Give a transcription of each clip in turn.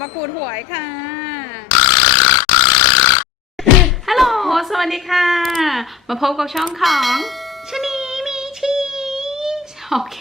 มาขูดหวยค่ะ ฮัลโหล สวัสดีค่ะ มาพบกับช่องของชะนีมีชีสโอเค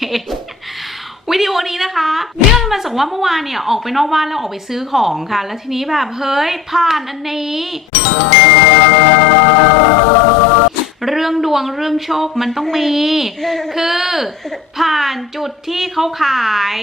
วิดีโอนี้นะคะเนื่องมาจากว่าเมื่อวานเนี่ย ออกไปนอกบ้านแล้วออกไปซื้อของค่ะ แล้วทีนี้แบบ เฮ้ย ผ่านอันนี้ เรื่องดวงเรื่องโชคมันต้องมี คือผ่านจุดที่เขาขาย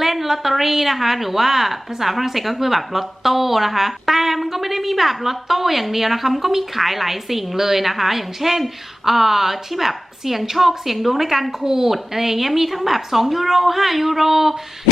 เล่นลอตเตอรี่นะคะ หรือว่าภาษาฝรั่งเศสก็คือแบบลอตโต้นะคะ แต่มันก็ไม่ได้มีแบบลอตโต้อย่างเดียวนะคะ มันก็มีขายหลายสิ่งเลยนะคะ อย่างเช่นเอ่อที่แบบเสี่ยงโชคเสี่ยงดวงในการขูดอะไรอย่างเงี้ยมีทั้งแบบ 2 ยูโร 5 ยูโร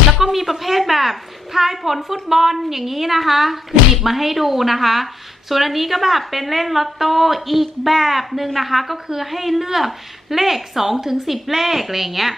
แล้วก็มีประเภทแบบ ทายผลฟุตบอลอย่างนี้นะคะ คือหยิบมาให้ดูนะคะ ส่วนอันนี้ก็แบบเป็นเล่นลอตโต้อีกแบบหนึ่งนะคะ ก็คือให้เลือกเลข2ถึง10 เลขอะไรอย่างเงี้ย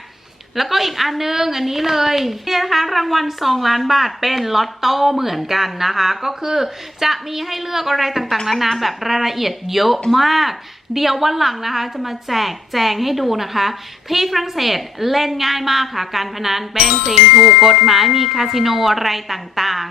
แล้วก็อีกอันนึงอันนี้เลยนี่นะคะรางวัล2ล้านบาทเป็นลอตโต้เหมือนกันนะคะ ก็คือจะมีให้เลือกอะไรต่างๆนานาแบบรายละเอียดเยอะมาก เดี๋ยววันหลังนะคะ จะมาแจกแจงให้ดูนะคะ ที่ฝรั่งเศสเล่นง่ายมากค่ะ การพนันเป็นสิ่งถูกกฎหมายมีคาสิโนอะไรต่าง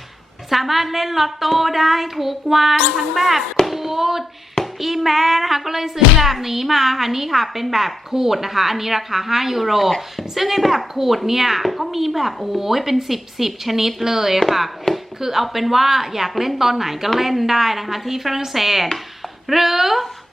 ๆ สามารถเล่นลอตโต้ได้ทุกวันทั้งแบบขูดอีแม่นะคะก็เลยซื้อแบบนี้มาค่ะนี่ค่ะ เป็นแบบขูดนะคะ อันนี้ราคา 5 ยูโร ซึ่งไอแบบขูดเนี่ยก็มีแบบโอ้ยเป็น 10 10 ชนิดเลยค่ะ คือเอาเป็นว่าอยากเล่นตอนไหนก็เล่นได้นะคะ ที่ฝรั่งเศส หรือ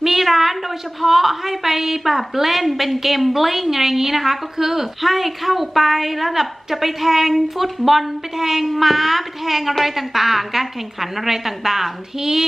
มีร้านโดยเฉพาะให้ไปแบบเล่นเป็นเกมบลิงอะไรอย่างนี้นะคะ ก็คือให้เข้าไปแล้วแบบจะไปแทงฟุตบอล ไปแทงม้า ไปแทงอะไรต่างๆ การแข่งขันอะไรต่างๆ ที่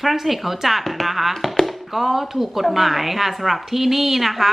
ฝรั่งเศสเขาจัดนะคะ ก็ถูกกฎหมายค่ะสำหรับที่นี่นะคะ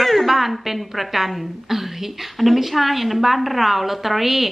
รัฐบาลเป็นประกัน เอ้ยอันนั้นไม่ใช่อันนั้นบ้านเราลอตเตอรี่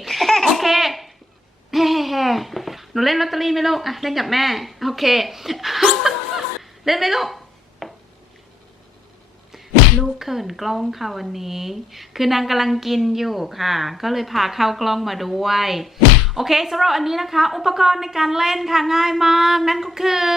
โอเค แฮ่ๆหนูเล่นลอตเตอรี่ไหมลูกอะเล่นกับแม่ โอเค เล่นไหมลูก ลูกเขินกล้องค่ะวันนี้ คือนางกำลังกินอยู่ค่ะ ก็เลยพาเข้ากล้องมาด้วย โอเคสำหรับอันนี้นะคะ อุปกรณ์ในการเล่นค่ะง่ายมาก นั่นก็คือ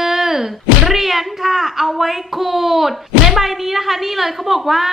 เหรียญค่ะ เอาไว้ขูด ในใบนี้นะคะ นี่เลยเขาบอกว่า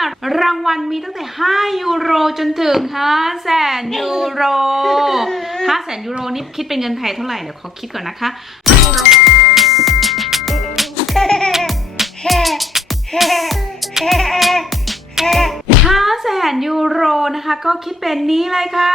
รางวัลมีตั้งแต่ 5 ยูโรจนถึง 5 แสนยูโร 5 แสนยูโรนี่คิดเป็นเงินไทยเท่าไหร่เดี๋ยวขอคิดก่อนนะคะห้า ก็คิดเป็นนี้เลยค่ะ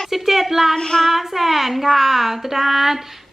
17 ล้าน5แสนค่ะตะดาน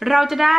เราจะได้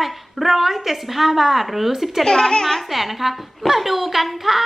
175 บาทหรือ 17 ล้าน5แสนนะคะ มาดูกันค่ะ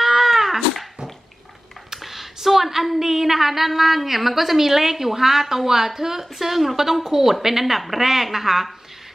ส่วนอันดีนะคะ ด้านล่างเนี่ยมันก็จะมีเลขอยู่ 5 ตัวทึซึ่งเราก็ต้องขูดเป็นอันดับแรกนะคะ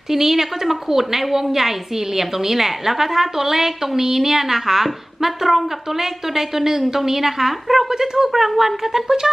ทีนี้เนี่ยก็จะมาขูดในวงใหญ่สี่เหลี่ยมตรงนี้แหละ แล้วก็ถ้าตัวเลขตรงนี้เนี่ยนะคะ มาตรงกับตัวเลขตัวใดตัวหนึ่งตรงนี้นะคะ เราก็จะถูกรางวัลค่ะท่านผู้ช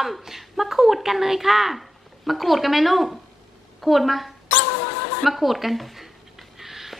ม มาขูดกันเลยค่ะ มาขูดกันไหมลูก ขูดมา มาขูดกัน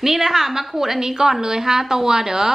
นี่เลยค่ะ มาขูดอันนี้ก่อนเลยห้าตัวเด้อ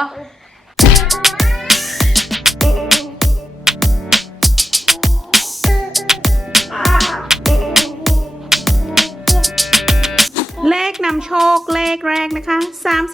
โชคเลขแรกนะคะ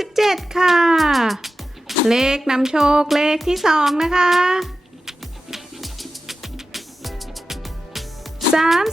37 ค่ะ เลขนำโชคเลขที่ 2 นะคะ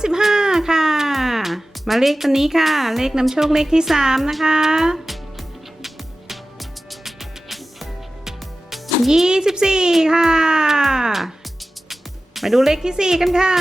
35 ค่ะ มาเลขตัวนี้ค่ะ เลขนำโชคเลขที่ 3 นะคะ 24 ค่ะ มาดูเลขที่ 4 กันค่ะ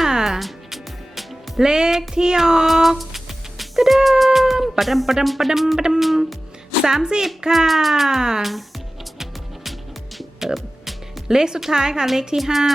เลขที่ออก ปะดมปะดมปะดมปะดมสามสิบค่ะเเลขสุดท้ายค่ะเลขที่ห้า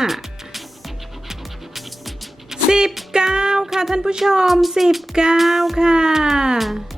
สิบเก้าค่ะท่านผู้ชมสิบเก้าค่ะ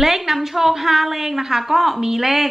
เลขนำโชค 5 เลขนะคะ ก็มีเลข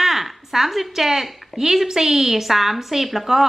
35 37 24 30 แล้วก็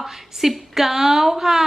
19 ค่ะ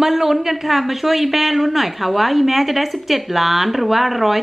มาลุ้นกันค่ะ มาช่วยอีแม่ลุ้นหน่อยค่ะว่าอีแม่จะได้ 17 ล้านหรือว่า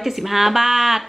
175 บาท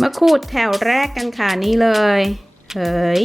มาขูดแถวแรกกันค่ะนี่เลย เฮ้ย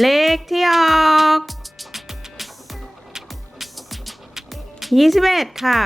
เลขที่ออก 21 ค่ะ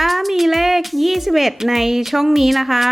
ถ้ามีเลข 21 ในช่องนี้นะคะ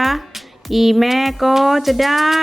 อีแม่ก็จะได้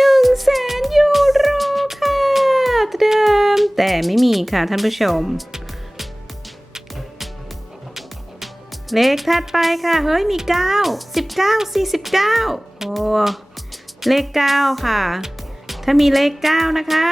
1แสนยูโรค่ะตะเดิมแต่ไม่มีค่ะท่านผู้ชม เลขถัดไปค่ะ เฮ้ยมี 9 19 49 โอ้ เลข 9 ค่ะ ถ้ามีเลข 9 นะคะ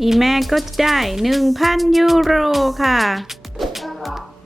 อีแม่ก็จะได้ 1,000 ยูโรค่ะ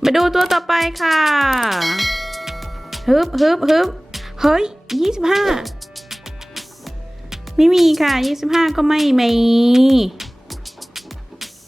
มาดูตัวต่อไปค่ะฮึบฮึบฮึบเฮ้ย25ไม่มีค่ะ25ก็ไม่มี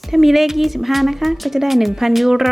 ถ้ามีเลข25นะคะ ก็จะได้1,000ยูโร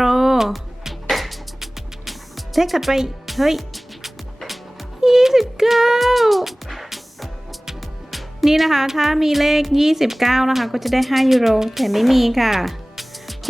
เลขถัดไป เฮ้ย29นี่นะคะ ถ้ามีเลข 29 นะคะ ก็จะได้ 5 ยูโร แต่ไม่มีค่ะ โห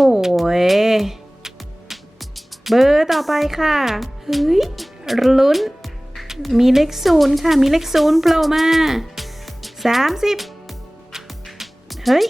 ย เบอร์ต่อไปค่ะเฮ้ยลุ้น มีเลขศูนย์ค่ะ มีเลขศูนย์โผล่มา30เฮ้ย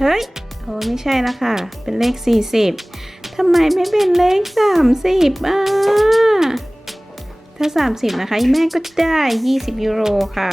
เฮ้ย โอ้ไม่ใช่ละค่ะ เป็นเลข40ทำไมไม่เป็นเลข30อะถ้า 30 นะคะแม่ก็ได้ 20 ยูโรค่ะ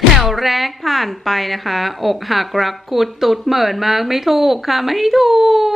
แถวแรกผ่านไปนะคะ อกหักรักกุดตุดเหมือนมากไม่ถูกค่ะ ไม่ถู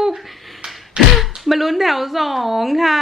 ก มาลุ้นแถวสองค่ะ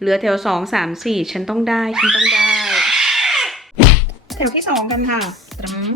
เหลือแถวสองสามสี่ฉันต้องได้ ฉันต้องได้ แถวที่สองกันค่ะตรม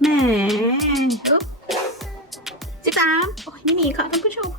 แหมสิบสามโอ้ยไม่มีค่ะท่านผู้ชม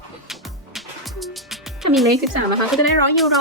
ถ้ามีเลขสิบสามนะคะก็จะได้ร้อยยูโร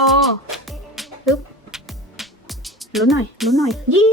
ปึ๊บลุ้นหน่อยลุ้นหน่อย ยี่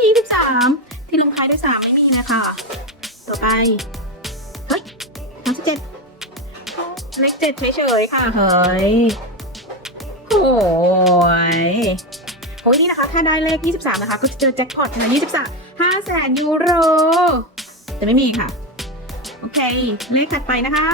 ยี่สิบสามที่ลงท้ายด้วยสามไม่มีนะคะ ต่อไป เลขเจ็ดเฉยๆค่ะ เฮ้ยโอ้ยโอ้ยนี่นะคะ ถ้าได้เลข 23 นะคะ ก็จะเจอแจ็คพอตค่ะ23 5แสนยูโร แต่ไม่มีค่ะ โอเค เลขถัดไปนะคะ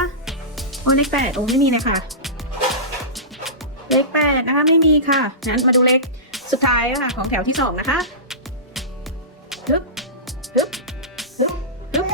โอ้เลข8โอ้ไม่มีเลยค่ะ เลข8นะคะไม่มีค่ะ งั้นมาดูเลขสุดท้ายค่ะ ของแถวที่2นะคะฮึบฮึบฮึบฮึบ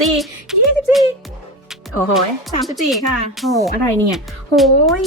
สี่ โอ้โหสามสิบสี่ค่ะโอ้โหอะไรเนี่ยโหย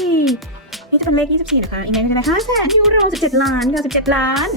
นี่จะเป็นเลขยี่สิบสี่นะคะอีกไหนก็จะได้ห้าแสนยูโรสิบเจ็ดล้านค่ะสิบเจ็ดล้าน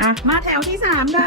อะมาแถวที่สามค่ะ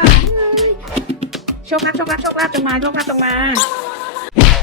โชคลาภโชคลาภโชคลาภจงมาโชคลาภจงมา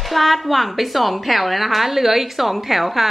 พลาดหวังไปสองแถวแล้วนะคะ เหลืออีกสองแถวค่ะ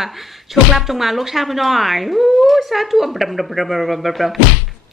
โชคลาภจงมาลูกชาติม่หน่อยอู้สาธุบรมบรมบรมบรมบรม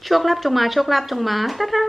โชคลาภจงมาโชคลาภจงมาตาดา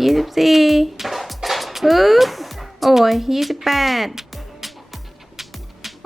ยี่สิบสี่ปึ๊บ โอ้ยยี่สิบแปด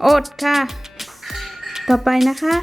อดค่ะ ต่อไปนะคะ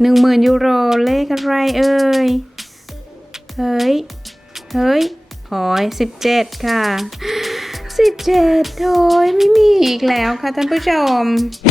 หนึ่งหมื่นยูโรเลขอะไรเอ่ย เฮ้ย เฮ้ยโอ้ยสิบเจ็ดค่ะสิบเจ็ดโอ้ยไม่มีอีกแล้วค่ะท่านผู้ชม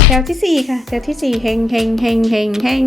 แถวที่สี่ค่ะ แถวที่สี่เฮงเฮงเฮงเฮงเฮง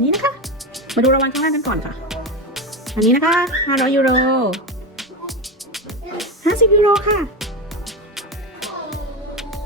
นี่นะคะ มาดูรางวัลข้างล่างกันก่อนค่ะ อันนี้นะคะ500ยูโร 50 ยูโรค่ะ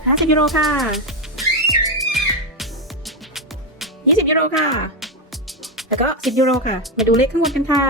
50 ยูโรค่ะ 20 ยูโรค่ะ แล้วก็ 10 ยูโรค่ะ มาดูเลขข้างบนกันค่ะ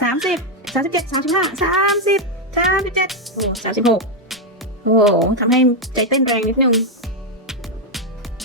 30 37 35 30 37โอ้36โอ้โหทำให้ใจเต้นแรงนิดนึง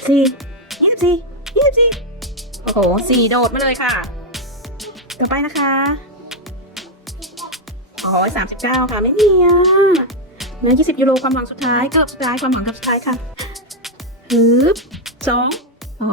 4 24 24โอ้โห4โดดมาเลยค่ะ ต่อไปนะคะ อ๋อสามสิบเก้าค่ะไม่มีอะเนื้อยี่สิบยูโรความหวังสุดท้ายเกือบสุดท้ายความหวังคำสุดท้ายค่ะฮึบสองอ๋อ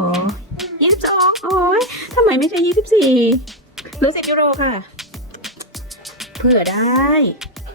ยี่สิบสองโอ้ยทำไมไม่ใช่ยี่สิบสี่หรือสิบยูโรค่ะ เผื่อได้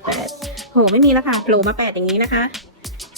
แปดโหไม่มีแล้วค่ะโผล่มาแปดอย่างนี้นะคะ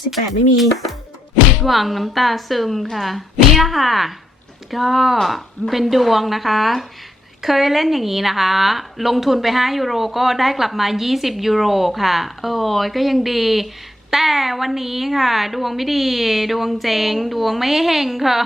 สิบแปดไม่มีผิดหวังน้ำตาซึมค่ะ นี่ละค่ะ ก็มันเป็นดวงนะคะ เคยเล่นอย่างนี้นะคะ ลงทุนไป 5 ยูโรก็ได้กลับมา 20 ยูโรค่ะ โอ้ยก็ยังดี แต่วันนี้ค่ะ ดวงไม่ดี ดวงเจง ดวงไม่เฮงค่ะ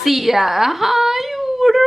เสีย 5 ยูโร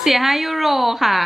เสีย 5 ยูโรค่ะ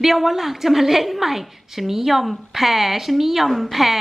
เดี๋ยววันหลังจะมาเล่นใหม่ ฉันไม่ยอมแพ้ ฉันไม่ยอมแพ้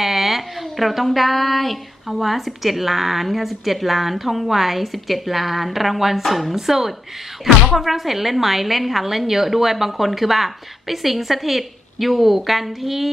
เราต้องได้ เอาวะ17 ล้านค่ะ17 ล้านท่องไว้ 17 ล้าน รางวัลสูงสุด ถามว่าคนฝรั่งเศสเล่นไหมเล่นค่ะเล่นเยอะด้วยบางคนคือแบบไปสิงสถิตอยู่กันที่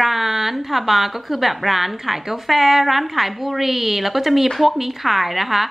ร้านทาบาก็คือแบบร้านขายกาแฟ ร้านขายบุหรี่ แล้วก็จะมีพวกนี้ขายนะคะ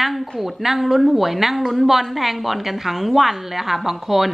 นั่งขูดนั่งลุ้นหวย นั่งลุ้นบอลแทงบอลกันทั้งวันเลยค่ะ บางคน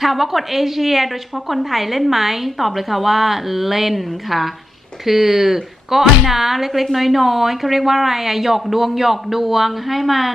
ถามว่าคนเอเชีย โดยเฉพาะคนไทยเล่นไหมตอบเลยค่ะว่าเล่นค่ะ คือก็อันนะเล็กๆ น้อยๆเขาเรียกว่าอะไรอะหยอกดวงหยอกดวงให้มัน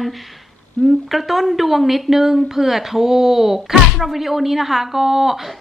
กระตุ้นดวงนิดนึงเผื่อถูกค่ะสำหรับวิดีโอนี้นะคะ ก็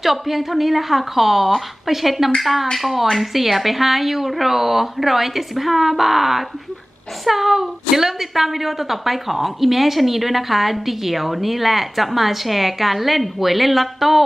จบเพียงเท่านี้แหละค่ะ ขอไปเช็ดน้ำตาก่อนเสียไป 5 ยูโร 175 บาท เศร้าอย่าลืมติดตามวิดีโอต่อๆไปของอีเมชนีด้วยนะคะ เดี๋ยวนี่แหละจะมาแชร์การเล่นหวยเล่นลอตโต้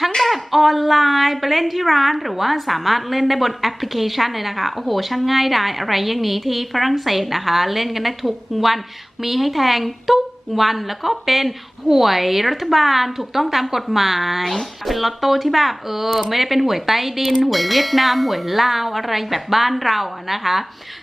ทั้งแบบออนไลน์ไปเล่นที่ร้านหรือว่าสามารถเล่นได้บนแอปพลิเคชันเลยนะคะ โอ้โห ช่างง่ายดายอะไรอย่างนี้ที่ฝรั่งเศสนะคะ เล่นกันได้ทุกวันมีให้แทงทุก วันแล้วก็เป็นหวยรัฐบาลถูกต้องตามกฎหมาย เป็นลอตโต้ที่แบบเออ ไม่ได้เป็นหวยใต้ดิน หวยเวียดนาม หวยลาวอะไรแบบบ้านเราอะนะคะ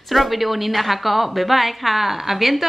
สำหรับวิดีโอนี้นะคะ ก็บ๊ายบายค่ะอาเบียนโต